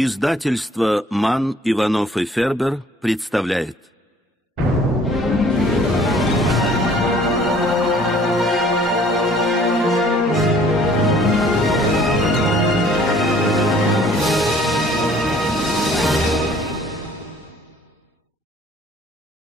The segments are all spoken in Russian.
Издательство «Ман, Иванов и Фербер» представляет.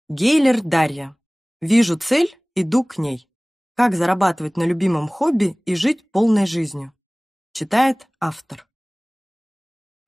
Гейлер Дарья. Вижу цель, иду к ней. Как зарабатывать на любимом хобби и жить полной жизнью. Читает автор.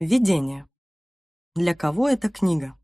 Введение. Для кого эта книга?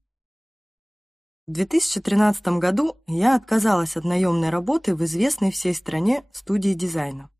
В 2013 году я отказалась от наемной работы в известной всей стране студии дизайна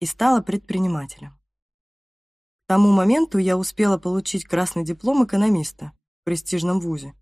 и стала предпринимателем. К тому моменту я успела получить красный диплом экономиста в престижном вузе,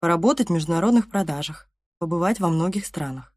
поработать в международных продажах, побывать во многих странах.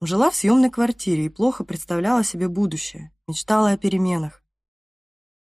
Жила в съемной квартире и плохо представляла себе будущее, мечтала о переменах,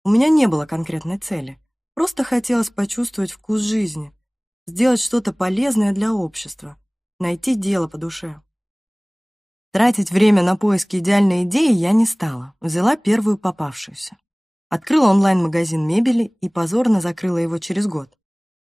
у меня не было конкретной цели. Просто хотелось почувствовать вкус жизни, сделать что-то полезное для общества, найти дело по душе. Тратить время на поиски идеальной идеи я не стала, взяла первую попавшуюся. Открыла онлайн-магазин мебели и позорно закрыла его через год.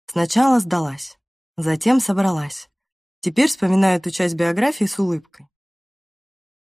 Сначала сдалась, затем собралась. Теперь вспоминаю эту часть биографии с улыбкой.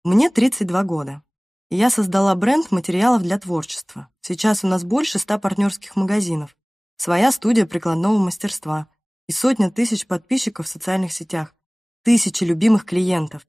Мне 32 года. Я создала бренд материалов для творчества. Сейчас у нас больше ста партнерских магазинов, своя студия прикладного мастерства и сотня тысяч подписчиков в социальных сетях, тысячи любимых клиентов.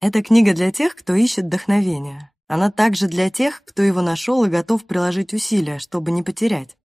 Эта книга для тех, кто ищет вдохновения. Она также для тех, кто его нашел и готов приложить усилия, чтобы не потерять.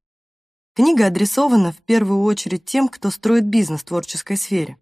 Книга адресована в первую очередь тем, кто строит бизнес в творческой сфере.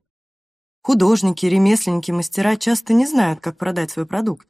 Художники, ремесленники, мастера часто не знают, как продать свой продукт.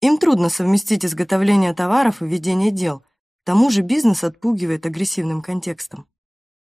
Им трудно совместить изготовление товаров и ведение дел. К тому же бизнес отпугивает агрессивным контекстом.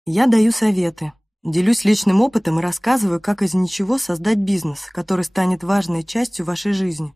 Я даю советы, делюсь личным опытом и рассказываю, как из ничего создать бизнес, который станет важной частью вашей жизни.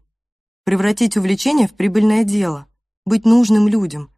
Превратить увлечение в прибыльное дело, быть нужным людям,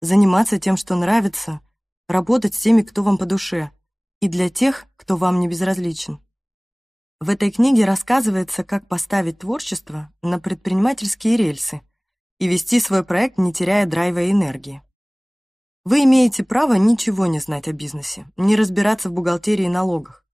заниматься тем, что нравится, работать с теми, кто вам по душе, и для тех, кто вам не безразличен. В этой книге рассказывается, как поставить творчество на предпринимательские рельсы и вести свой проект, не теряя драйва и энергии. Вы имеете право ничего не знать о бизнесе, не разбираться в бухгалтерии и налогах,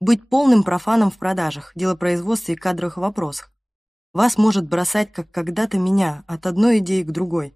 быть полным профаном в продажах, делопроизводстве и кадровых вопросах. Вас может бросать, как когда-то меня, от одной идеи к другой.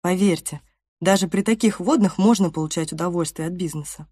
Поверьте, даже при таких водных можно получать удовольствие от бизнеса.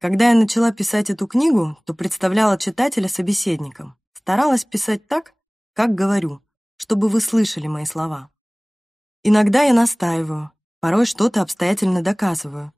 Когда я начала писать эту книгу, то представляла читателя собеседником. Старалась писать так, как говорю, чтобы вы слышали мои слова. Иногда я настаиваю, порой что-то обстоятельно доказываю,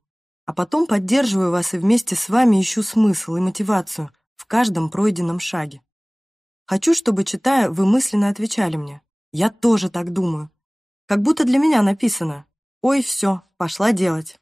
а потом поддерживаю вас и вместе с вами ищу смысл и мотивацию в каждом пройденном шаге. Хочу, чтобы, читая, вы мысленно отвечали мне. Я тоже так думаю. Как будто для меня написано. Ой, все, пошла делать.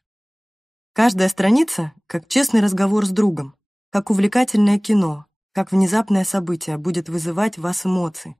Каждая страница — как честный разговор с другом, как увлекательное кино, как внезапное событие будет вызывать в вас эмоции,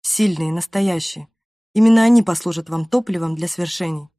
сильные, настоящие. Именно они послужат вам топливом для свершений.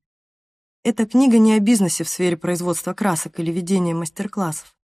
Эта книга не о бизнесе в сфере производства красок или ведения мастер-классов.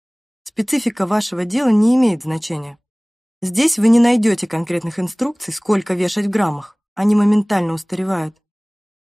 Специфика вашего дела не имеет значения. Здесь вы не найдете конкретных инструкций, сколько вешать в граммах. Они моментально устаревают.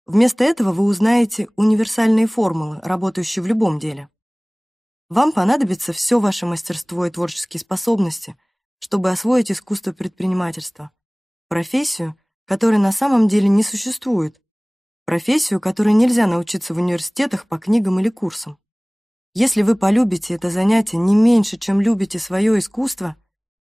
Вместо этого вы узнаете универсальные формулы, работающие в любом деле. Вам понадобится все ваше мастерство и творческие способности, чтобы освоить искусство предпринимательства. Профессию, которой на самом деле не существует. Профессию, которой нельзя научиться в университетах по книгам или курсам. Если вы полюбите это занятие не меньше, чем любите свое искусство,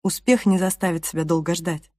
успех не заставит себя долго ждать.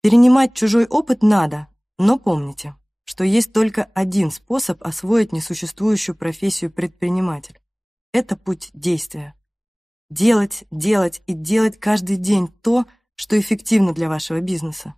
Перенимать чужой опыт надо, но помните, что есть только один способ освоить несуществующую профессию предприниматель. Это путь действия. Делать, делать и делать каждый день то, что эффективно для вашего бизнеса,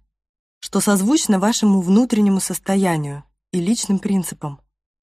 что созвучно вашему внутреннему состоянию и личным принципам.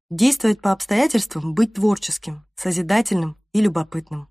Действовать по обстоятельствам, быть творческим, созидательным и любопытным.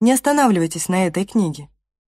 Не останавливайтесь на этой книге.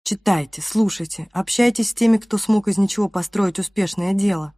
Читайте, слушайте, общайтесь с теми, кто смог из ничего построить успешное дело.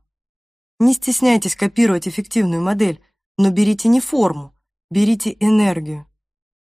Не стесняйтесь копировать эффективную модель, но берите не форму, берите энергию.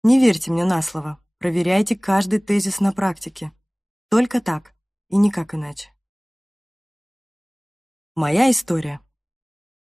Не верьте мне на слово, проверяйте каждый тезис на практике. Только так и никак иначе. Моя история.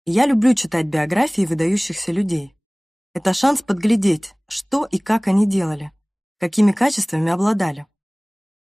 Я люблю читать биографии выдающихся людей. Это шанс подглядеть, что и как они делали, какими качествами обладали.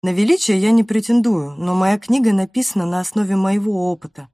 На величие я не претендую, но моя книга написана на основе моего опыта.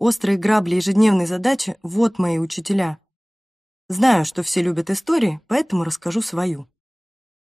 Острые грабли ежедневной задачи — вот мои учителя. Знаю, что все любят истории, поэтому расскажу свою.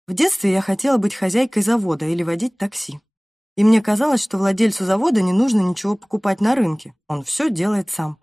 В детстве я хотела быть хозяйкой завода или водить такси. И мне казалось, что владельцу завода не нужно ничего покупать на рынке, он все делает сам.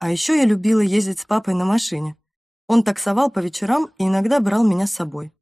А еще я любила ездить с папой на машине. Он таксовал по вечерам и иногда брал меня с собой.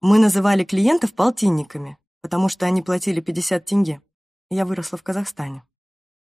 Мы называли клиентов полтинниками, потому что они платили 50 тенге. Я выросла в Казахстане.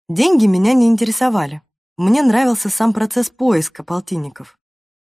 Деньги меня не интересовали. Мне нравился сам процесс поиска полтинников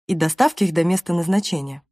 и доставки их до места назначения.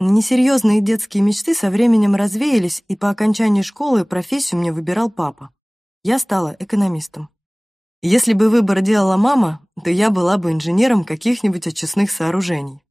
Несерьезные детские мечты со временем развеялись, и по окончании школы профессию мне выбирал папа. Я стала экономистом. Если бы выбор делала мама, то я была бы инженером каких-нибудь очистных сооружений.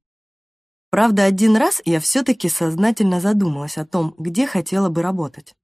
Правда, один раз я все-таки сознательно задумалась о том, где хотела бы работать.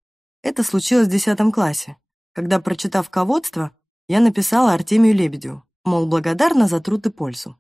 Это случилось в 10 классе, когда, прочитав ководство, я написала Артемию Лебедеву, мол, благодарна за труд и пользу.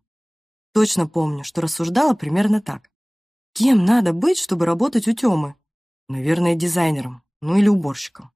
Точно помню, что рассуждала примерно так. Кем надо быть, чтобы работать у Тёмы? Наверное, дизайнером, ну или уборщиком.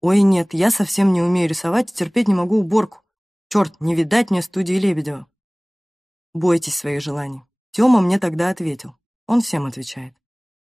Ой, нет, я совсем не умею рисовать и терпеть не могу уборку. Черт, не видать мне студии Лебедева. Бойтесь своих желаний. Тёма мне тогда ответил. Он всем отвечает.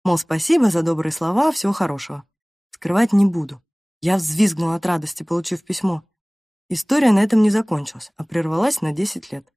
Мол, спасибо за добрые слова, всего хорошего. Скрывать не буду. Я взвизгнула от радости, получив письмо. История на этом не закончилась, а прервалась на 10 лет.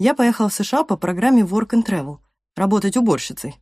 Я поехала в США по программе Work and Travel, работать уборщицей.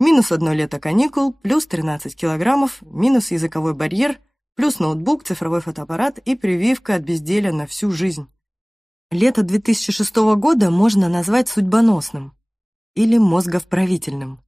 Минус одно лето каникул, плюс 13 килограммов, минус языковой барьер, плюс ноутбук, цифровой фотоаппарат и прививка от безделия на всю жизнь. Лето 2006 года можно назвать судьбоносным или мозговправительным.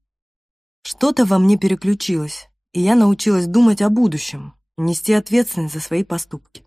Что-то во мне переключилось, и я научилась думать о будущем, нести ответственность за свои поступки.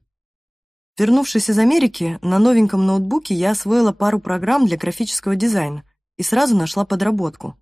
Вернувшись из Америки, на новеньком ноутбуке я освоила пару программ для графического дизайна и сразу нашла подработку.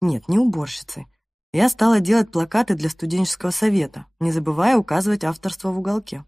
Нет, не уборщицы. Я стала делать плакаты для студенческого совета, не забывая указывать авторство в уголке.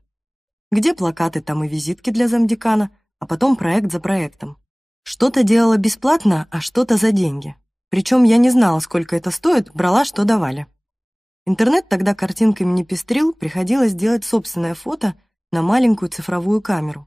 Где плакаты, там и визитки для замдекана, а потом проект за проектом. Что-то делала бесплатно, а что-то за деньги. Причем я не знала, сколько это стоит, брала, что давали. Интернет тогда картинками не пестрил, приходилось делать собственное фото на маленькую цифровую камеру.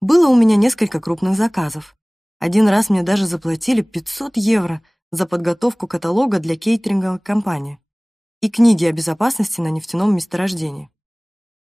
Было у меня несколько крупных заказов. Один раз мне даже заплатили 500 евро за подготовку каталога для кейтеринговой компании и книги о безопасности на нефтяном месторождении.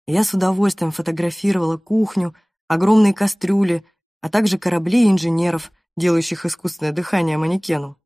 Я с удовольствием фотографировала кухню, огромные кастрюли, а также корабли инженеров, делающих искусственное дыхание манекену.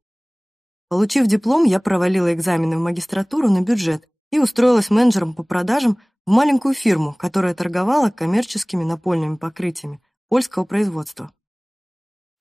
Получив диплом, я провалила экзамены в магистратуру на бюджет и устроилась менеджером по продажам в маленькую фирму, которая торговала коммерческими напольными покрытиями польского производства.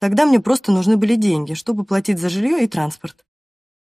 Тогда мне просто нужны были деньги, чтобы платить за жилье и транспорт.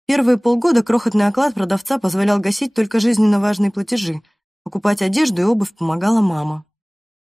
Первые полгода крохотный оклад продавца позволял гасить только жизненно важные платежи. Покупать одежду и обувь помогала мама.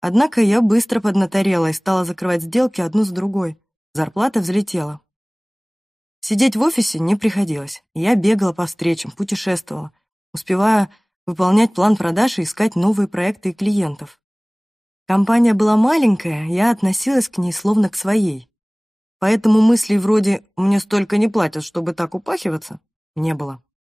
Однако я быстро поднаторела и стала закрывать сделки одну за другой. Зарплата взлетела. Сидеть в офисе не приходилось. Я бегала по встречам, путешествовала, успевая выполнять план продаж и искать новые проекты и клиентов. Компания была маленькая, я относилась к ней словно к своей. Поэтому мыслей вроде «мне столько не платят, чтобы так упахиваться» не было.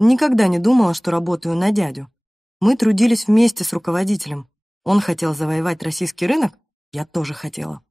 Никогда не думала, что работаю на дядю. Мы трудились вместе с руководителем. Он хотел завоевать российский рынок, я тоже хотела.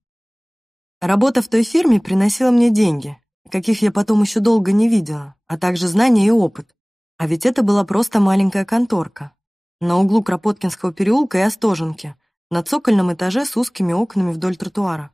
Работа в той фирме приносила мне деньги, каких я потом еще долго не видела, а также знания и опыт. А ведь это была просто маленькая конторка. На углу Кропоткинского переулка и Остоженки, на цокольном этаже с узкими окнами вдоль тротуара.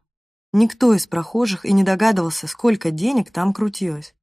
Никто из прохожих и не догадывался, сколько денег там крутилось.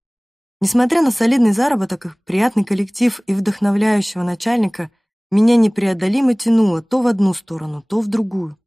Несмотря на солидный заработок, приятный коллектив и вдохновляющего начальника, меня непреодолимо тянуло то в одну сторону, то в другую.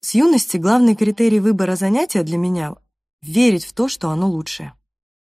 С юности главный критерий выбора занятия для меня — верить в то, что оно лучшее.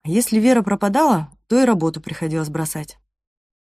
А если вера пропадала, то и работу приходилось бросать.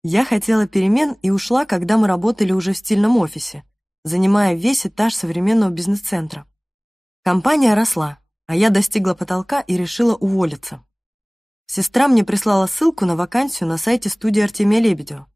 Я хотела перемен и ушла, когда мы работали уже в стильном офисе, занимая весь этаж современного бизнес-центра. Компания росла, а я достигла потолка и решила уволиться. Сестра мне прислала ссылку на вакансию на сайте студии Артемия Лебедева.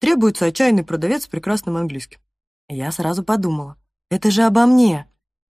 Требуется отчаянный продавец с прекрасным английским. Я сразу подумала, это же обо мне.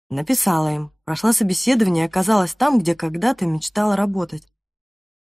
Написала им, прошла собеседование и оказалась там, где когда-то мечтала работать.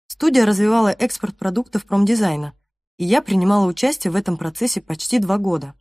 Студия развивала экспорт продуктов промдизайна, и я принимала участие в этом процессе почти два года.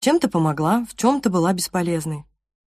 Чем-то помогла, в чем-то была бесполезной.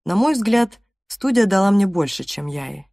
На мой взгляд, студия дала мне больше, чем я ей.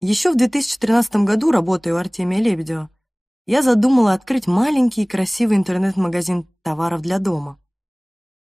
Еще в 2013 году, работая у Артемия Лебедева, я задумала открыть маленький и красивый интернет-магазин товаров для дома.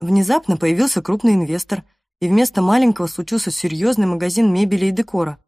Внезапно появился крупный инвестор, и вместо маленького случился серьезный магазин мебели и декора.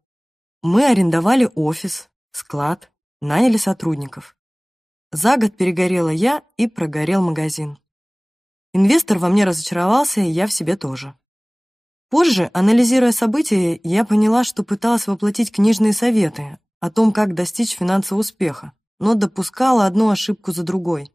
Мы арендовали офис, склад, наняли сотрудников. За год перегорела я и прогорел магазин. Инвестор во мне разочаровался, и я в себе тоже. Позже, анализируя события, я поняла, что пыталась воплотить книжные советы о том, как достичь финансового успеха, но допускала одну ошибку за другой.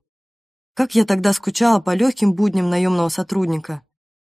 Как я тогда скучала по легким будням наемного сотрудника.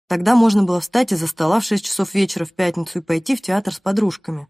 Тогда можно было встать из-за стола в 6 часов вечера в пятницу и пойти в театр с подружками.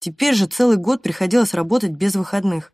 Теперь же целый год приходилось работать без выходных.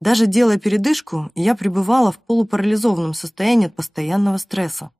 Даже делая передышку, я пребывала в полупарализованном состоянии от постоянного стресса.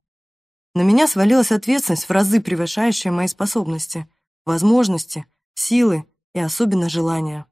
На меня свалилась ответственность в разы превышающая мои способности, возможности, силы и особенно желания.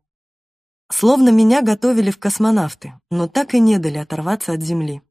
Словно меня готовили в космонавты, но так и не дали оторваться от Земли.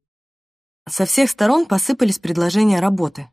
Со всех сторон посыпались предложения работы.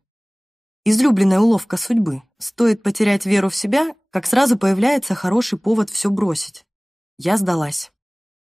Излюбленная уловка судьбы. Стоит потерять веру в себя, как сразу появляется хороший повод все бросить. Я сдалась.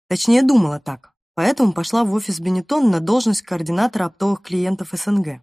Точнее, думала так, поэтому пошла в офис Бенетон на должность координатора оптовых клиентов СНГ.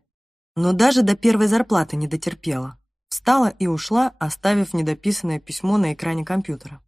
Но даже до первой зарплаты не дотерпела. Встала и ушла, оставив недописанное письмо на экране компьютера.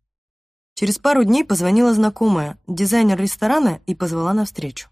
Через пару дней позвонила знакомая, дизайнер ресторана, и позвала на встречу.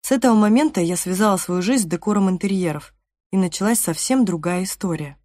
С этого момента я связала свою жизнь с декором интерьеров, и началась совсем другая история.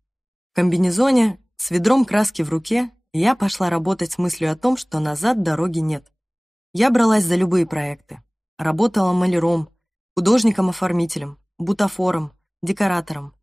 В комбинезоне, с ведром краски в руке, я пошла работать с мыслью о том, что назад дороги нет. Я бралась за любые проекты. Работала маляром, художником-оформителем, бутафором, декоратором.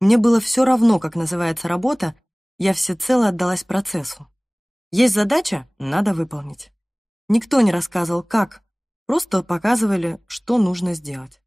Мне было все равно, как называется работа, я всецело отдалась процессу. Есть задача — надо выполнить. Никто не рассказывал, как, просто показывали, что нужно сделать.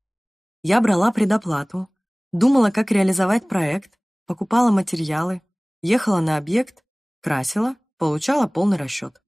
Я брала предоплату, думала, как реализовать проект, покупала материалы, ехала на объект, красила, получала полный расчет.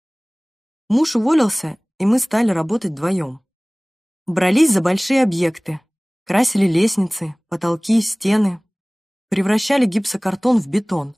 Муж уволился, и мы стали работать вдвоем. Брались за большие объекты, красили лестницы, потолки, стены, превращали гипсокартон в бетон,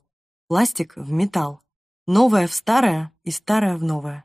пластик в металл, новое в старое и старое в новое.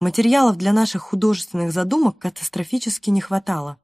Материалов для наших художественных задумок катастрофически не хватало.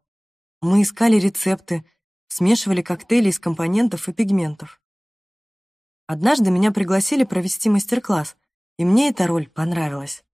Мы искали рецепты, смешивали коктейли из компонентов и пигментов. Однажды меня пригласили провести мастер-класс, и мне эта роль понравилась.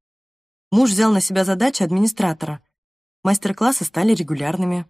Муж взял на себя задачу администратора. Мастер-классы стали регулярными.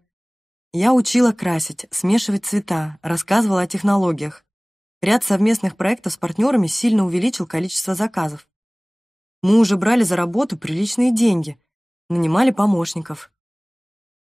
Я учила красить, смешивать цвета, рассказывала о технологиях. Ряд совместных проектов с партнерами сильно увеличил количество заказов. Мы уже брали за работу приличные деньги, нанимали помощников.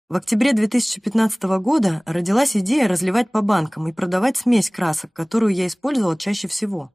В октябре 2015 года родилась идея разливать по банкам и продавать смесь красок, которую я использовала чаще всего.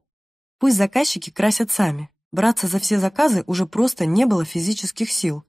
Пусть заказчики красят сами, Браться за все заказы уже просто не было физических сил.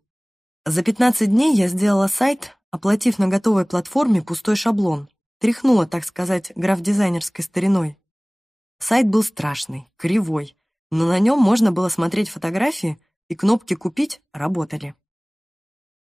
За 15 дней я сделала сайт, оплатив на готовой платформе пустой шаблон. Тряхнула, так сказать, граф-дизайнерской стариной. Сайт был страшный, кривой, но на нем можно было смотреть фотографии, и кнопки «Купить» работали.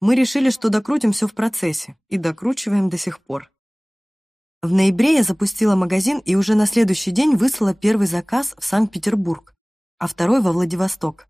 Мы решили, что докрутим все в процессе, и докручиваем до сих пор. В ноябре я запустила магазин и уже на следующий день выслала первый заказ в Санкт-Петербург а второй во Владивосток.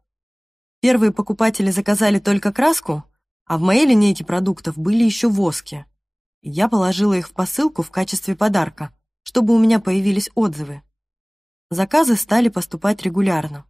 Первые покупатели заказали только краску, а в моей линейке продуктов были еще воски. Я положила их в посылку в качестве подарка, чтобы у меня появились отзывы. Заказы стали поступать регулярно.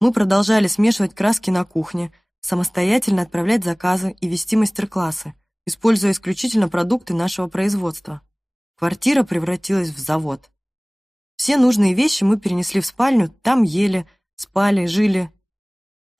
Мы продолжали смешивать краски на кухне, самостоятельно отправлять заказы и вести мастер-классы, используя исключительно продукты нашего производства. Квартира превратилась в завод. Все нужные вещи мы перенесли в спальню, там ели, Спали, жили.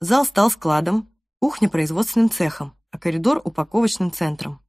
Зал стал складом, кухня производственным цехом, а коридор упаковочным центром.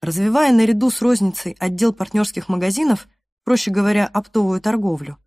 Развивая наряду с розницей отдел партнерских магазинов, проще говоря, оптовую торговлю,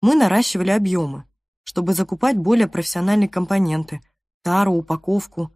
мы наращивали объемы, чтобы закупать более профессиональные компоненты, тару, упаковку,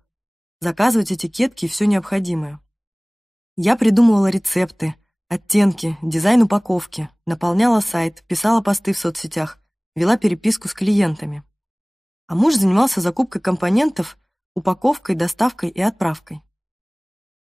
заказывать этикетки и все необходимое. Я придумывала рецепты, оттенки, дизайн упаковки, наполняла сайт, писала посты в соцсетях, вела переписку с клиентами. А муж занимался закупкой компонентов, упаковкой, доставкой и отправкой.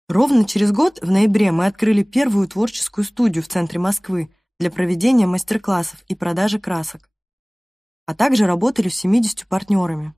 Ровно через год, в ноябре, мы открыли первую творческую студию в центре Москвы для проведения мастер-классов и продажи красок, а также работали с 70 партнерами.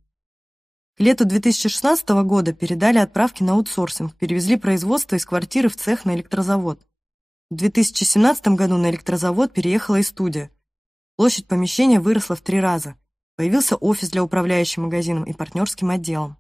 К лету 2016 года передали отправки на аутсорсинг, перевезли производство из квартиры в цех на электрозавод. В 2017 году на электрозавод переехала и студия. Площадь помещения выросла в три раза. Появился офис для управляющим магазином и партнерским отделом.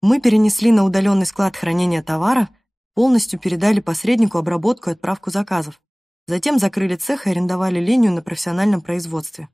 Мы перенесли на удаленный склад хранения товара, полностью передали посреднику обработку и отправку заказов. Затем закрыли цех и арендовали линию на профессиональном производстве.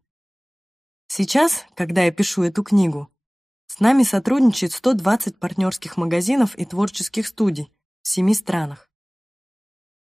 Сейчас, когда я пишу эту книгу, с нами сотрудничает 120 партнерских магазинов и творческих студий в семи странах.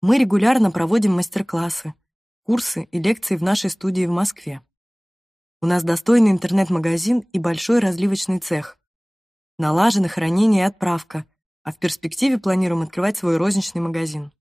Мы регулярно проводим мастер-классы, курсы и лекции в нашей студии в Москве. У нас достойный интернет-магазин и большой разливочный цех, налажено хранение и отправка, а в перспективе планируем открывать свой розничный магазин.